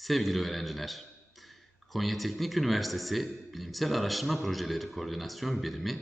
Sevgili öğrenciler, Konya Teknik Üniversitesi Bilimsel Araştırma Projeleri Koordinasyon Birimi,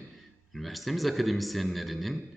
üniversitemiz akademisyenlerinin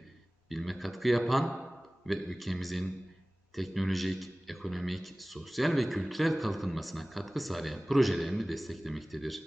bilime katkı yapan ve ülkemizin teknolojik, ekonomik, sosyal ve kültürel kalkınmasına katkı sağlayan projelerini desteklemektedir.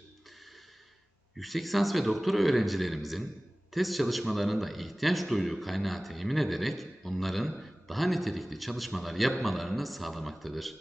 Yüksek lisans ve doktora öğrencilerimizin test çalışmalarında ihtiyaç duyduğu kaynağı temin ederek onların daha nitelikli çalışmalar yapmalarını sağlamaktadır.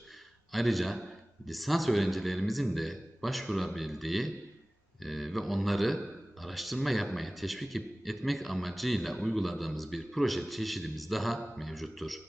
Ayrıca lisans öğrencilerimizin de başvurabildiği e, ve onları araştırma yapmaya teşvik etmek amacıyla uyguladığımız bir proje çeşidimiz daha mevcuttur.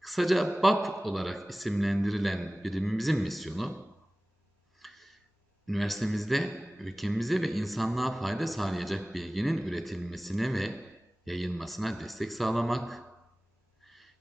Kısaca BAP olarak isimlendirilen birimimizin misyonu, üniversitemizde ülkemize ve insanlığa fayda sağlayacak bilginin üretilmesine ve yayılmasına destek sağlamak,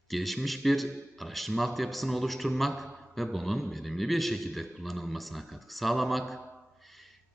gelişmiş bir araştırma altyapısını oluşturmak ve bunun verimli bir şekilde kullanılmasına katkı sağlamak,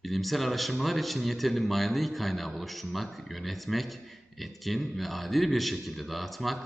bilimsel araştırmalar için yeterli mali kaynağı oluşturmak, yönetmek, etkin ve adil bir şekilde dağıtmak,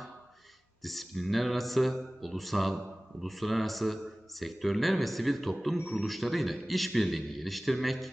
disiplinler arası, ulusal, uluslararası, sektörler ve sivil toplum kuruluşlarıyla işbirliğini geliştirmek,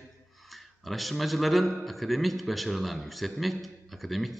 araştırmacıların akademik başarılarını yükseltmek, akademik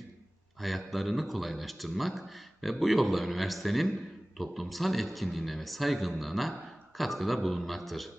hayatlarını kolaylaştırmak ve bu yolla üniversitenin toplumsal etkinliğine ve saygınlığına katkıda bulunmaktır.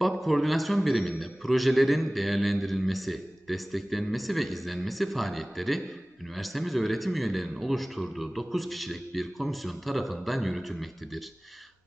BAP Koordinasyon Biriminde projelerin değerlendirilmesi, desteklenmesi ve izlenmesi faaliyetleri üniversitemiz öğretim üyelerinin oluşturduğu 9 kişilik bir komisyon tarafından yürütülmektedir.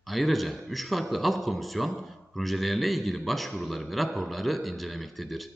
Ayrıca 3 farklı alt komisyon projelerle ilgili başvuruları ve raporları incelemektedir.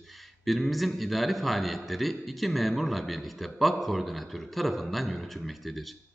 Birimimizin idari faaliyetleri iki memurla birlikte BAP koordinatörü tarafından yürütülmektedir.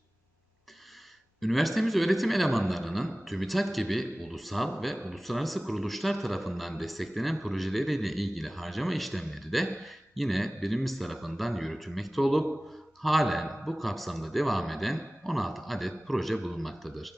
Üniversitemiz öğretim elemanlarının TÜBİTAK gibi ulusal ve uluslararası kuruluşlar tarafından desteklenen projeleriyle ilgili harcama işlemleri de yine birimimiz tarafından yürütülmekte olup halen bu kapsamda devam eden 16 adet proje bulunmaktadır.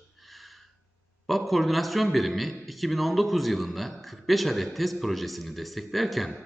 BAP Koordinasyon Birimi 2019 yılında 45 adet test projesini desteklerken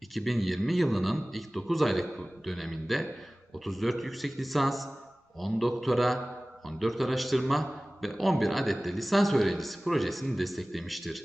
2020 yılının ilk 9 aylık döneminde 34 yüksek lisans, 10 doktora, 14 araştırma ve 11 adet de lisans öğrencisi projesini desteklemiştir.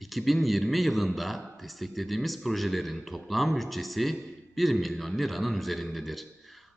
2020 yılında desteklediğimiz projelerin toplam bütçesi 1 milyon liranın üzerindedir.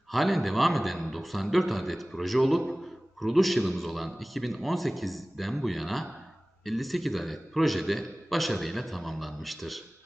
Halen devam eden 94 adet proje olup kuruluş yılımız olan 2018'den bu yana 58 adet projede başarıyla tamamlanmıştır.